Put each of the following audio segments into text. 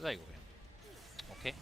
쓰자 이거 그냥. 오케이.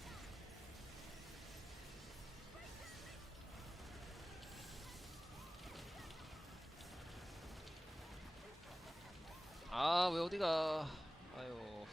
아 왜 어디가? 아유.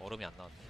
얼음이 안 나왔네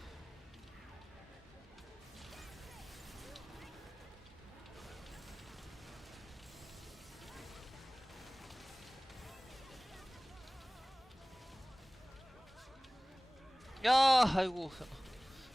야 아이고.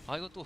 아 이거 또.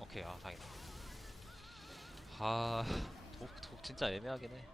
오케이 아 다행이다. 아 독 독 진짜 애매하긴 해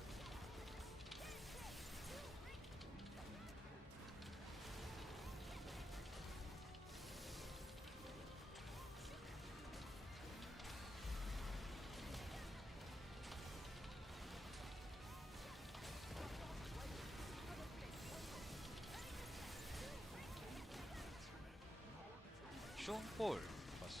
슝볼 좋았어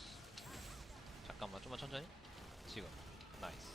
잠깐만 좀만 천천히. 지금. 나이스.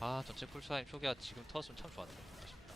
아 전체 쿨타임 초기화 지금 터졌으면 참 좋았는데 아쉽다.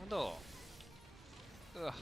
한더. 으아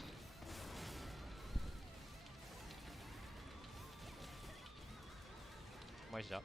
정말 시작.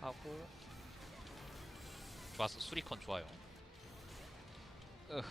하고. 좋았어. 수리컨 좋아요. 으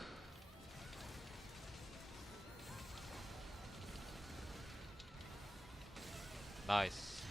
나이스.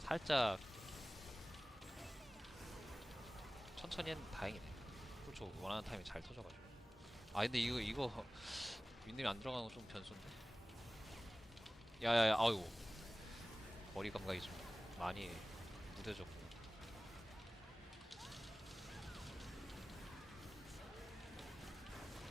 살짝 천천히 했는데 다행이네. 그렇죠. 원하는 타임이 잘 터져가지고. 아 근데 이거 이거 윈님이 안 들어가는 거 좀 변수인데? 야야야 아이고. 머리 감각이 좀 많이 무뎌졌고.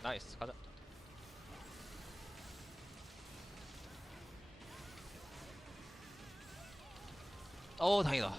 나이스 가자. 어 다행이다.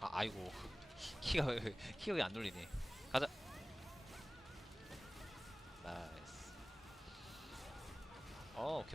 아 아이고 키가 왜 키가 왜 안 눌리니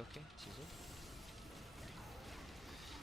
오케이 지수.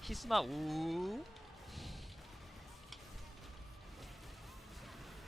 히스마 우.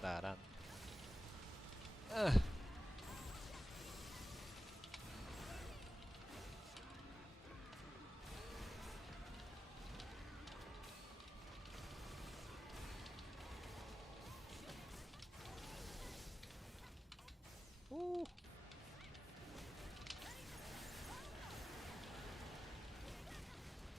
나란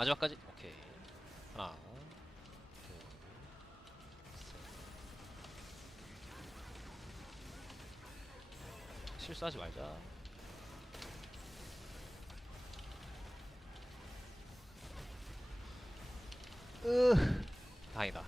마지막까지? 오케이. 하나 둘셋. 실수하지 말자. 으 다행이다.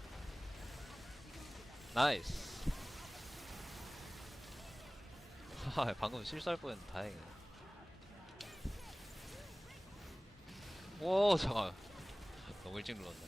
나이스. 방금 실수할 뻔했는데 다행이네 오 잠깐 너무 일찍 눌렀네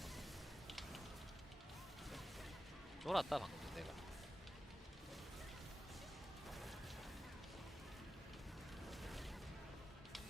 쫄았다 방금 내가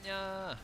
냐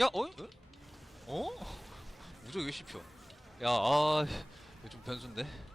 야, 어? 어? 어? 무적 왜 씹혀? 야, 아, 이거 좀 변수인데?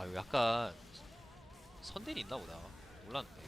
아 이거 약간 선딜이 있나 보다. 몰랐는데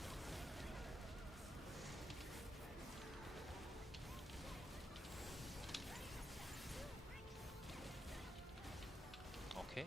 오케이.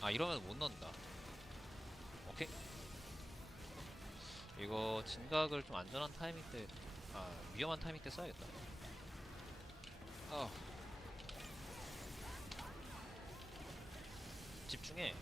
아 이러면 못 넣는다. 오케이. 이거 진각을 좀 안전한 타이밍 때 아 위험한 타이밍 때 써야겠다 어. 집중해.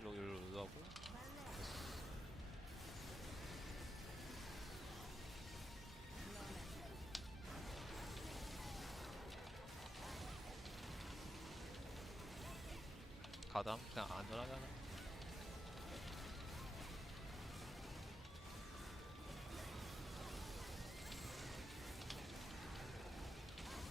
일로 일로 하고 가담 그냥 안전하게 하자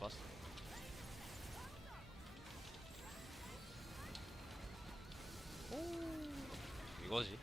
좋았어. 오 이거지.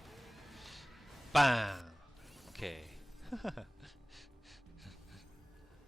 빵. 오케이.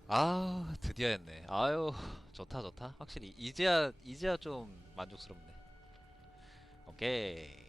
아 드디어 했네. 아유 좋다 좋다. 확실히 이제야 이제야 좀 만족스럽네. 오케이.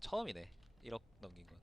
처음이네. 1억 넘긴 건.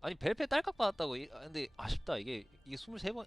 아니 벨페 딸깍 받았다고 이, 아, 근데 아쉽다. 이게 이게 23번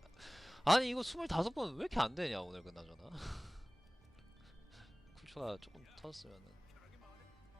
아니 이거 25번 왜 이렇게 안 되냐 오늘 그나저나? 쿨초가 조금 터졌으면은.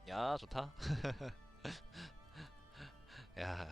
야 좋다. 야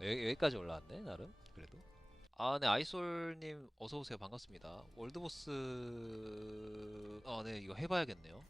여기, 여기 까지 올라왔네 나름 그래도. 아네 아이솔님 어서오세요. 반갑습니다. 월드보스 아네 이거 해봐야겠네요.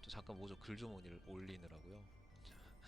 저 잠깐 뭐 좀 글 좀 올리느라고요.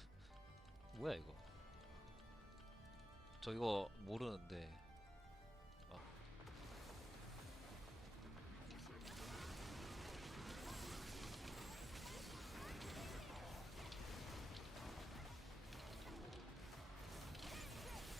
뭐야 이거 저 이거 모르는데 아.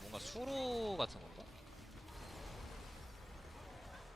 뭔가 수로 같은 건가?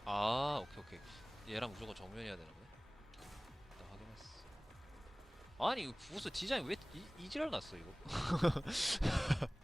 아 오케이 오케이 얘랑 무조건 정면이어야 되는 거야? 일단 확인했어 아니 이거 부스 디자인 왜 이, 이지랄 났어 이거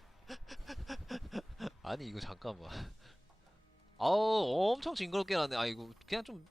아니 이거 잠깐만. 아우 엄청 징그럽게 나네. 아 이거 그냥 좀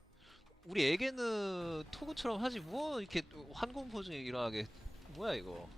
우리 애기는 토그처럼 하지 뭐. 이렇게 환공 포즈 일어나게. 뭐야 이거?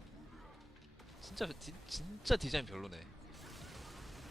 진짜 디, 진짜 디자인 별로네.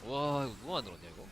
와 이거 누가 만들었냐 이거?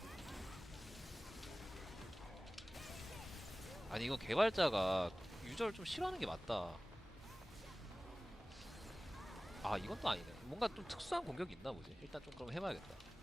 아니 이거 개발자가 유저를 좀 싫어하는 게 맞다. 아 이건 또 아니네. 뭔가 좀 특수한 공격이 있나 보지. 일단 좀 그럼 해봐야겠다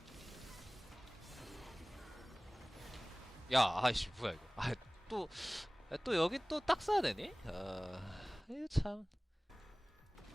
야 아이씨 뭐야 이거 아또 또 여기 또 딱 써야 되니? 아 이거 참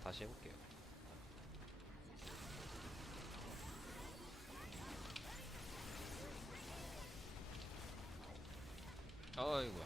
다시 해볼게요 아이고야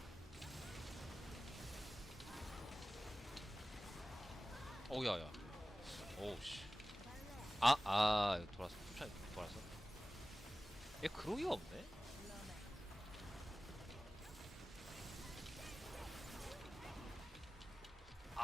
어우야야 오우씨 아, 아, 이거 돌았어. 풀차이 돌았어. 얘 그러기가 없네?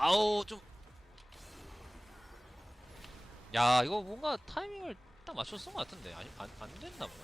아우, 좀. 야, 이거 뭔가 타이밍을 딱쓴것 같은데. 아니, 안, 안 됐나 보네.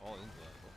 어, 이건 뭐야, 이거?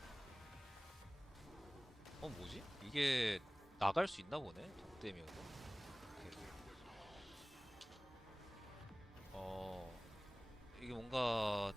어, 뭐지? 이게 나갈 수 있나 보네. 독대미어도. 어 이게 뭔가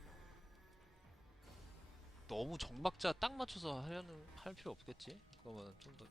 너무 정박자 딱 맞춰서 하려는 할 필요 없겠지? 그러면 좀 더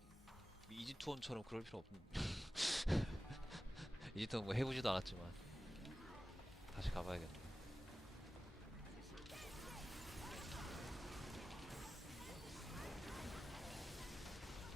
이지투원처럼 그럴 필요 없는. 이지투원 뭐 해보지도 않았지만 다시 가봐야겠네.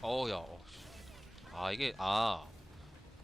어우야, 어, 씨. 아 이게 아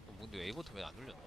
어, 뭔데 웨이버터 왜안 눌렸나?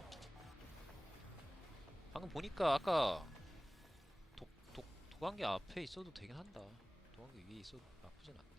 방금 보니까 아까 도관계 앞에 있어도 되긴 한다. 도관계 위에 있어도 나쁘진 않네.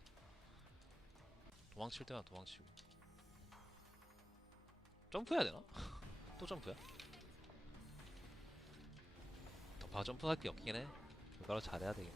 도망칠 때만 도망치고. 점프해야 되나? 또 점프야? 더 점프할 게 없긴 해. 결과로 잘해야 되긴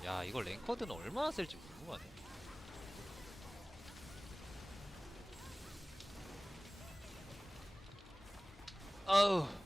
해야 이걸 랭커드는 얼마나 쓸지 궁금하네. 아우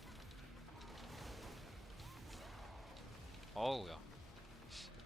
어우야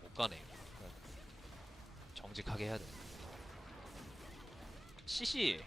못 가네 이거. 정직하게 해야 돼 CC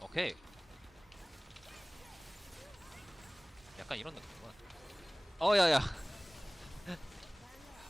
오케이 약간 이런 느낌이구나 어야야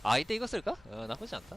아 이때 이거 쓸까? 어 나쁘지 않다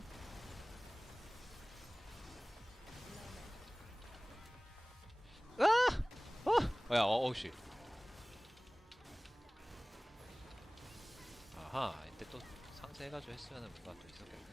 아! 어! 야, 어, 어우씨. 아하 이때 또 상세 해가지고 했으면은 뭔가 또 있었겠네.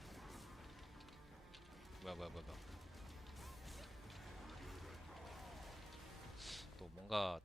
뭐야 뭐야 뭐야 뭐야. 또 뭔가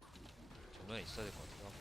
정면에 있어야 될것 하고.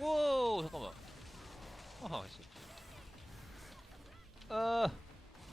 우와 잠깐만. 아하 씨 아,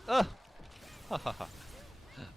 아, 하하하.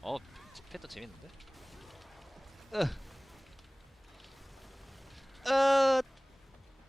어, 패턴 재밌는데? 으,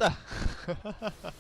아, 따.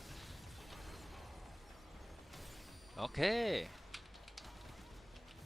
오케이.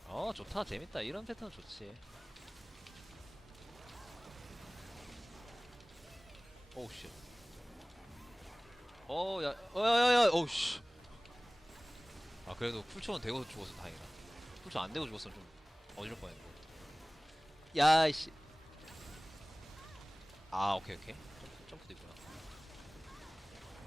어, 좋다, 재밌다. 이런 패턴 좋지. 오우 씨. 어, 야, 어, 야, 야, 야, 오우 씨. 아 그래도 풀초는 되고 죽어서 다행이다 풀초 안 되고 죽었으면 좀 어지러울 뻔했는데 야이씨 아 오케이 오케이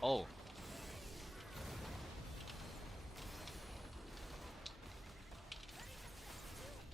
어우.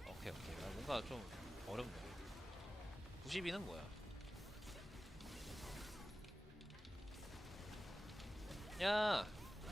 오케이 오케이. 아, 뭔가 좀 어렵네. 92는 뭐야? 야!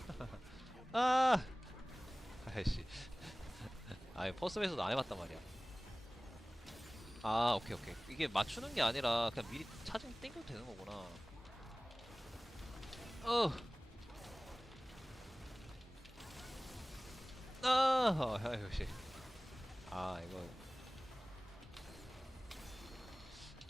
아! 아이씨. 아이 퍼스에서도 안 해봤단 말이야. 아 오케이 오케이. 이게 맞추는 게 아니라 그냥 미리 차징 땡겨도 되는 거구나 어 아, 아, 역시. 아, 이거.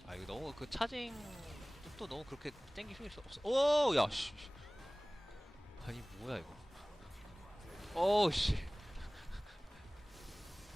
아, 이거 너무 그 차징 또 너무 그렇게 땡기실 수 없어. 오, 야, 씨. 아니, 뭐야, 이거. 어우 씨.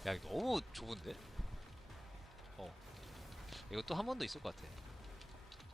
야 이거 너무 좁은데? 어. 이거 또 한 번 더 있을 것 같아.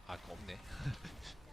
아 그거 없네.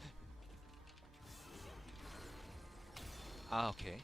아 오케이.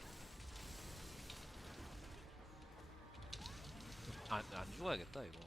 안, 안 죽어야겠다 이거.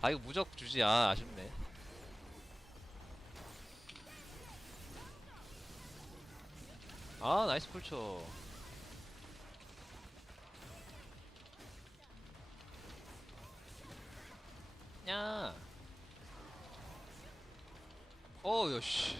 아 이거 무적 주지 아 아쉽네. 아 나이스 풀초 어우 야씨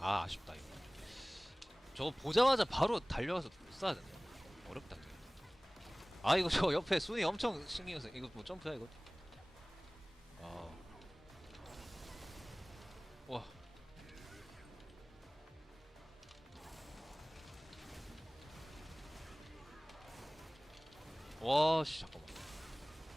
아 아쉽다 이거 저거 보자마자 바로 달려와서 쏴야 된다 어렵다 이게. 아 이거 저 옆에 순위 엄청 써 이거 뭐 점프야 이거 아 와. 와, 씨, 잠깐만.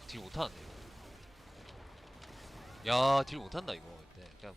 딜 못하는데, 이거. 야, 딜 못한다, 이거. 이때. 그냥,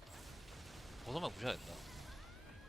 버섯만 부셔야 된다.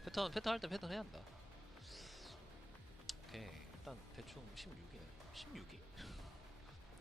패턴, 패턴 할 때 패턴 해야 한다. 오케이. 일단, 대충 16이네. 16이?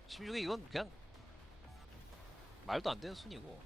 16이 이건 그냥, 말도 안 되는 순이고.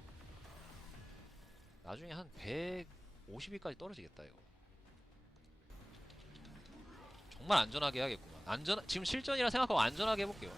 나중에 한 150위까지 떨어지겠다, 이거. 정말 안전하게 해야겠구만. 안전 지금 실전이라 생각하고 안전하게 해볼게요.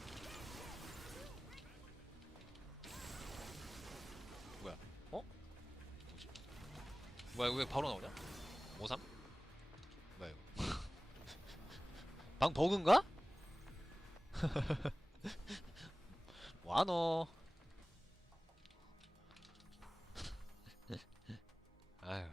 뭐야 이거 왜 바로 나오냐? 53? 뭐야 이거? 방 버그인가? 뭐하노? 아휴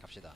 갑시다.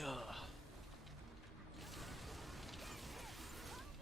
야.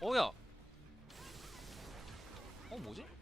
어야. 어 뭐지?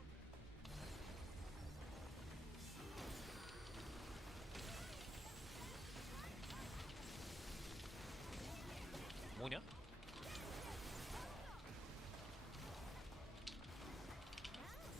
뭐냐?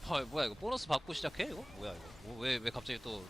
아 뭐야 이거 보너스 받고 시작해 이거? 뭐야 이거? 뭐, 왜, 왜 갑자기 또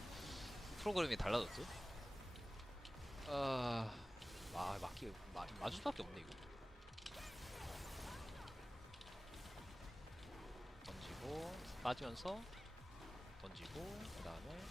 프로그램이 달라졌지? 아... 아 맞기 마, 맞을 수밖에 없네 이거 던지고 빠지면서 던지고 그 다음에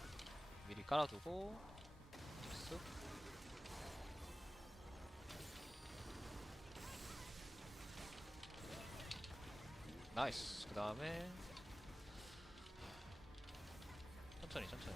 미리 깔아두고 나이스. 그 다음에 천천히 천천히.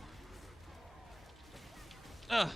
아!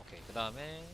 오케이. 그 다음에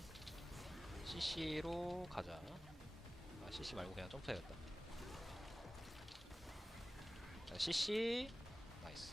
CC로 가자. 아 CC 말고 그냥 점프해야겠다. 자 CC. 나이스.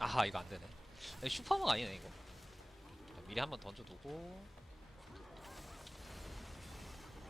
아하 이거 안되네. 슈퍼먼 아니네 이거. 자, 미리 한번 던져두고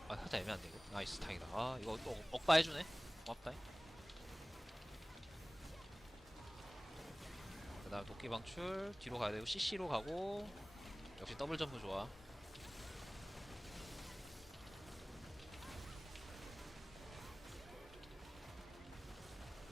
아 살짝 애매한데 이거. 나이스 다행이다. 아 이거 또 억- 억바 해주네. 고맙다. 그 다음 도끼 방출. 뒤로 가야 되고 CC로 가고. 역시 더블 점프 좋아.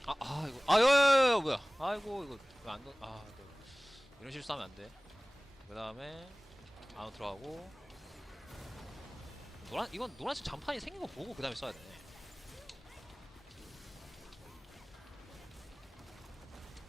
아, 아 이거. 아야야야 뭐야. 아이고 이거 이거 안 넣.. 아 이거. 이런 실수하면 안돼. 그 다음에 안으로 들어가고 노란 이건 노란색 잔판이 생긴 거 보고 그 다음에 써야 되네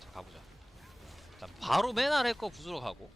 자 가보자. 자 바로 맨 아래 거 부수러 가고.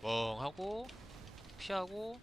멍 하고 피하고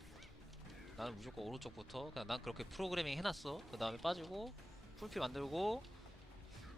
나는 무조건 오른쪽부터 그냥 난 그렇게 프로그래밍 해놨어. 그 다음에 빠지고 풀피 만들고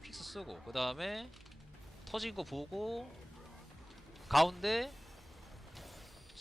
픽스 쓰고 그 다음에 터진 거 보고 가운데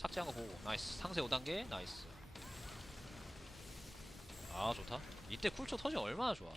삭제한 거 보고. 나이스. 상세 5단계 나이스. 아 좋다. 이때 쿨초 터지면 얼마나 좋아.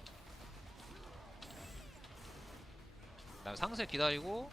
그 다음에 상세 기다리고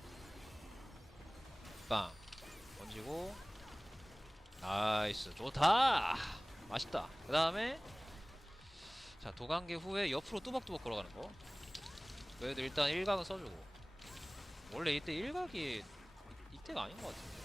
빵. 던지고. 나이스. 좋다. 맛있다. 그 다음에 자 도관계 후에 옆으로 뚜벅뚜벅 걸어가는 거. 그래도 일단 1각은 써주고. 원래 이때 1각이 이때가 아닌 것 같은데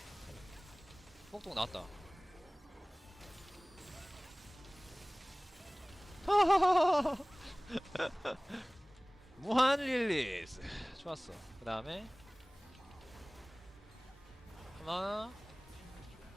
뚜벅뚜벅 나왔다. 무한 릴리스. 좋았어. 그 다음에 하나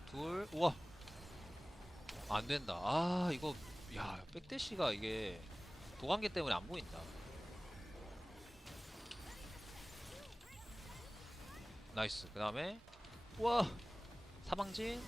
둘 우와. 안된다. 아 이거 야 백대시가 이게 도관계 때문에 안 보인다. 나이스. 그 다음에 우와 사방진.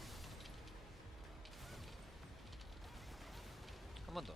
한 번 더.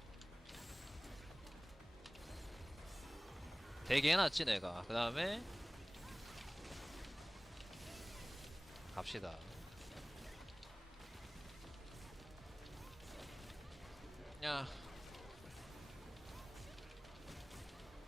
되게 해놨지 내가. 그 다음에 갑시다. 야.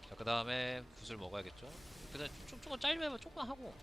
자, 그 다음에 굿을 먹어야겠죠? 그 다음 좀, 조금 짧으면 조금 하고.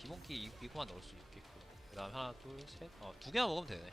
기본기 이- 이거만 넣을 수 있겠고 그 다음 하나 둘셋. 어, 두 개만 먹으면 되네.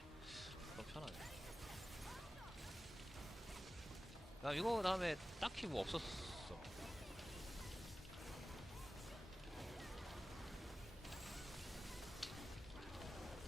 그럼 편하네 그 다음 이거 다음에 딱히 뭐 없었어.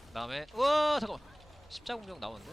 그 다음에 우와 잠깐만. 십자군병 나오는데?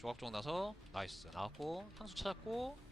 조각종 나서 나이스. 나왔고 향수 찾았고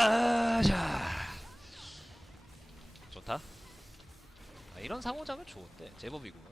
아 자. 좋다. 아, 이런 상호작은 좋은데 제법이구먼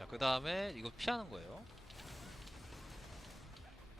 자 그 다음에 이거 피하는 거예요.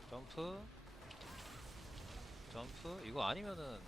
점프. 점프. 이거 아니면은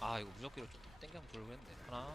아 이거 무적기로 좀 땡겨 부르고 했네. 하나.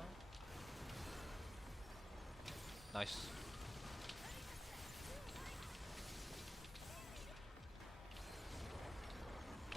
나이스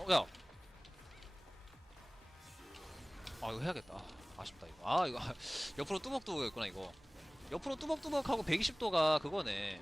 어, 야! 아, 이거 해야겠다. 아, 아쉽다, 이거. 아, 이거. 옆으로 뚜벅뚜벅 했구나, 이거. 옆으로 뚜벅뚜벅 하고 120도가 그거네.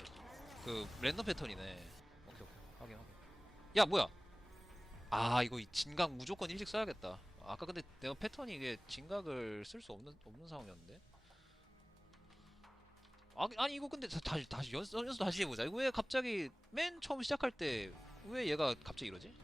그, 랜덤 패턴이네. 오케이, 오케이. 확인, 확인. 야, 뭐야! 아, 이거 이 진각 무조건 일찍 써야겠다. 아까 근데 내가 패턴이 이게 진각을 쓸 수 없는, 없는 상황이었는데? 아, 아니 이거 근데 다- 다시 다시 연습 연습 다시 해보자. 이거 왜 갑자기 맨 처음 시작할 때 왜 얘가 갑자기 이러지?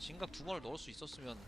진각 두 번을 넣을 수 있었으면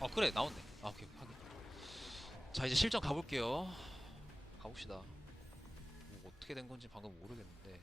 아 그래 나왔네. 아 오케이 확인. 자 이제 실전 가볼게요. 가봅시다. 뭐 어떻게 된 건지 방금 모르겠는데.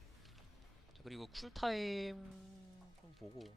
자 그리고 쿨타임 좀 보고.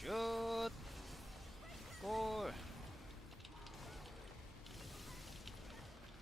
슛! 골!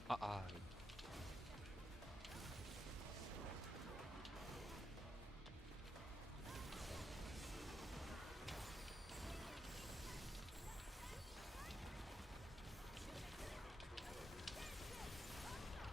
아, 아. 네.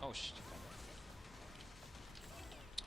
아우씨, 잠깐만.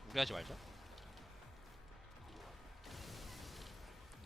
무리하지 말자.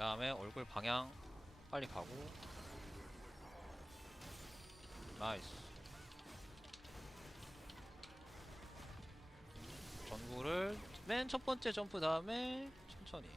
다음에 얼굴 방향 빨리 가고. 나이스. 전구를 맨 첫 번째 점프 다음에 천천히.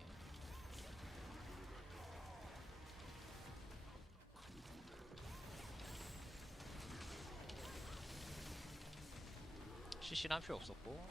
CC는 한 필요 없었고.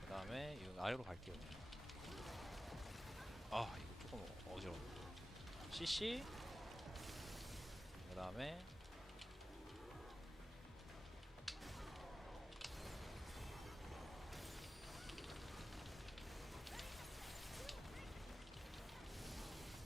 그 다음에 이거 아래로 갈게요 아 이거 조금 어지러워. CC. 그 다음에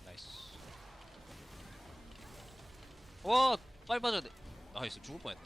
나이스. 와 빨리 빠져야 돼. 나이스 죽을 뻔했네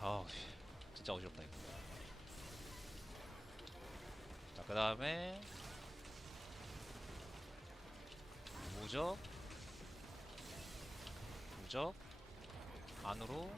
아 진짜 어지럽다 이거 자 그 다음에 무적. 무적. 안으로.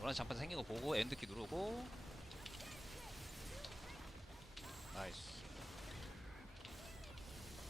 노란 잠깐 생긴 거 보고 엔드키 누르고. 나이스.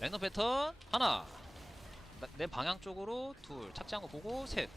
랜덤 패턴 하나. 나- 내 방향 쪽으로 둘. 착지한 거 보고 셋.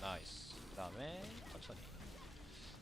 나이스. 그 다음에 천천히.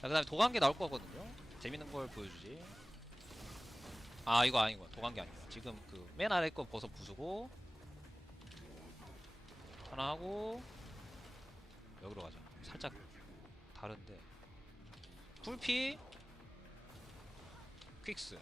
자 그 다음에 도관계 나올 거거든요 재밌는 걸 보여주지. 아 이거 아니고 도관계 아니고 지금 그 맨 아래 거 벗어 부수고 하나 하고 여기로 가자. 살짝 다른데. 풀피 퀵스.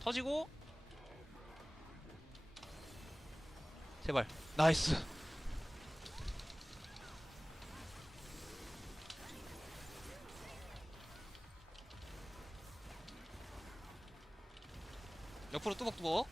터지고. 제발. 나이스 옆으로 뚜벅뚜벅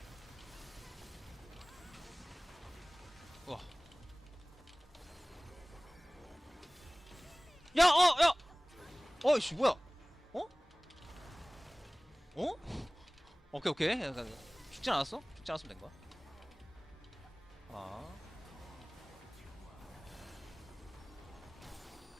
우와 야! 어! 야! 어이씨 뭐야 어? 어? 오케이 오케이 죽진 않았어? 죽지 않았으면 된 거야 하나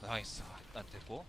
나이스 일단 됐고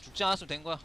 죽지 않았으면 된 거야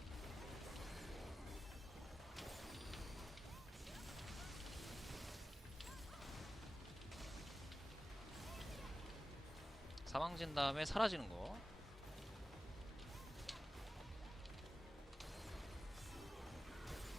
사망진 다음에 사라지는 거.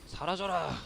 사라져라.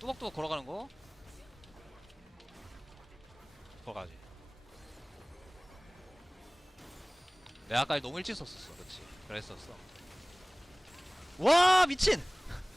뚜벅뚜벅 걸어가는 거. 걸어가지. 내가 아까 너무 일찍 썼었어, 그렇지? 그랬었어. 와 미친!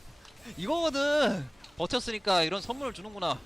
이거거든. 버텼으니까 이런 선물을 주는구나.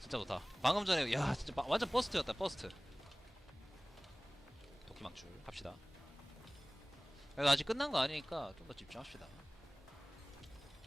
진짜 좋다. 방금 전에 야 진짜 마- 완전 버스트였다 버스트. 도끼망출 합시다. 그래도 아직 끝난 거 아니니까 좀 더 집중합시다.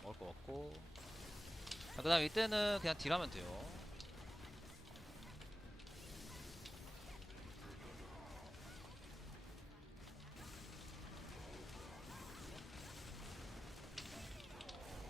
먹을 거 먹고. 아, 그다음 이때는 그냥 딜하면 돼요.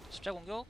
십자 공격.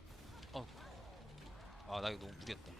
어. 아, 나 이거 너무 무리했다.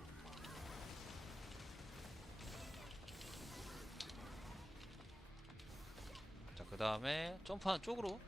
자, 그 다음에 점프하는 쪽으로.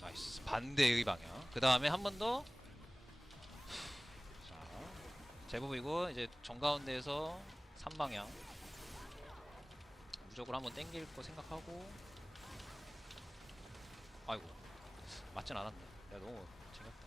나이스. 반대의 방향. 그 다음에 한 번 더. 자, 제법이고, 이제 정가운데에서 3방향. 무적으로 한번 땡길 거 생각하고. 아이고 맞진 않았네 야 너무 재밌다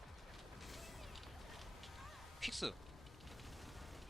퀵스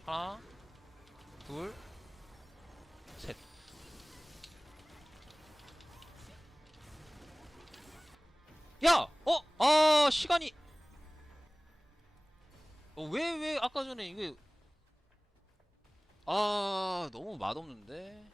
하나 둘셋 야! 어? 아 시간이 어, 왜, 왜 아까 전에 이게 아 너무 맛없는데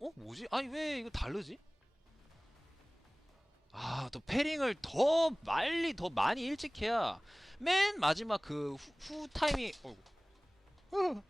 어? 뭐지? 아니 왜 이거 다르지? 아, 또 패링을 더 빨리 더 많이 일찍 해야 맨 마지막 그 후, 후 타임이 어이구.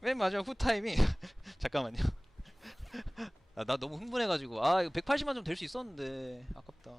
맨 마지막 후 타임이 잠깐만요. 아, 나 너무 흥분해가지고. 아 이거 180만 좀 될 수 있었는데. 아깝다.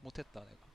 못했다 내가.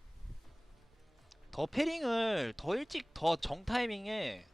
더 패링을 더 일찍 더 정 타이밍에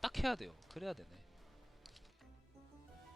딱 해야 돼요. 그래야 되네.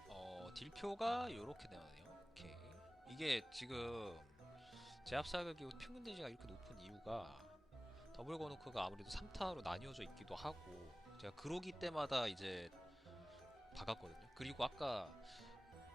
어 딜표가 요렇게 오케이 이게 지금 제압 사격이 평균 대지가 이렇게 높은 이유가 더블 거노크가 아무래도 3타로 나뉘어져 있기도 하고 제가 그로기 때마다 이제 박았거든요 그리고 아까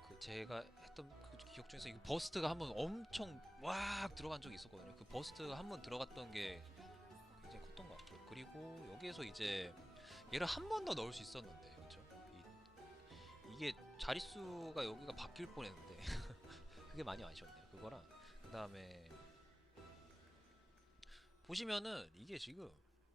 그 제가 했던 그 기억 중에서 이 버스트가 한 번 엄청 왁 들어간 적이 있었거든요. 그 버스트가 한번 들어갔던 게 굉장히 컸던 것 같고 그리고 여기에서 이제 얘를 한 번 더 넣을 수 있었는데 그렇죠? 이, 이게 자릿수가 여기가 바뀔 뻔했는데 그게 많이 아쉬웠네요. 그거랑 그 다음에 보시면은 이게 지금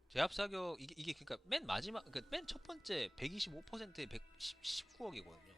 제압 사격 이게 이게 그러니까 맨 마지막 그러니까 맨첫 번째 125%에 119억이거든요.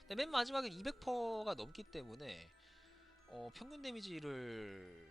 근데 맨 마지막에 200%가 넘기 때문에 어, 평균 데미지를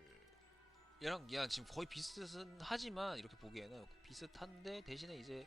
얘랑 얘랑 지금 거의 비슷은 하지만 이렇게 보기에는 비슷한데 대신에 이제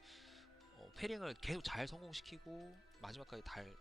어, 패링을 계속 잘 성공시키고 마지막까지 달,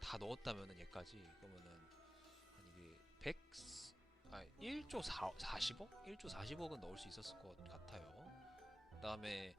다 넣었다면은 얘까지 그러면은 100, 아 1조 4, 40억? 1조 40억은 넣을 수 있었을 것 같아요. 그 다음에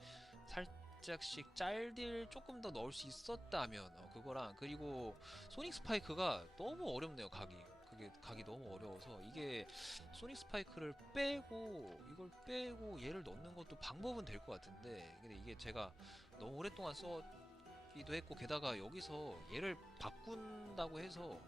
살짝씩 짤딜 조금 더 넣을 수 있었다면 어, 그거랑 그리고 소닉 스파이크가 너무 어렵네요 각이 그게 각이 너무 어려워서 이게 소닉 스파이크를 빼고 이걸 빼고 얘를 넣는 것도 방법은 될 것 같은데 근데 이게 제가 너무 오랫동안 써기도 했고 게다가 여기서 얘를 바꾼다고 해서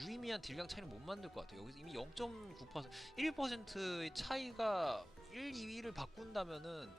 유의미한 딜량 차이는 못 만들 것 같아요 여기서 이미 0.9% 1%의 차이가 1, 2위를 바꾼다면은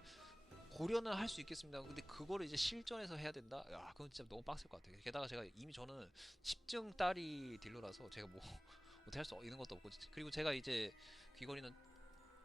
고려는 할 수 있겠습니다. 근데 그거를 이제 실전에서 해야 된다? 야, 그건 진짜 너무 빡셀 것 같아요. 게다가 제가 이미 저는 10증 딸이 딜러라서 제가 뭐 어떻게 할 수 있는 것도 없고 그리고 제가 이제 귀걸이는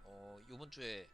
어 요번 주에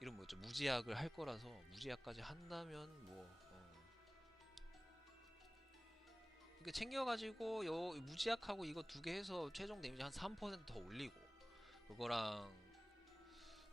이런 뭐였죠 무지약을 할 거라서 무지약까지 한다면 뭐 이렇게 챙겨가지고 요 무지약하고 이거 두 개 해서 최종 데미지 한 3%더 올리고 그거랑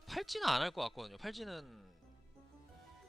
팔찌는 안 할 것 같거든요. 팔찌는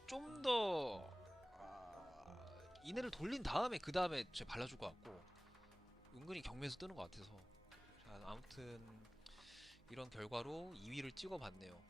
좀더 이내를 돌린 다음에 그 다음에 제 발라줄 것 같고 은근히 경매에서 뜨는 것 같아서 자, 아무튼 이런 결과로 2위를 찍어봤네요.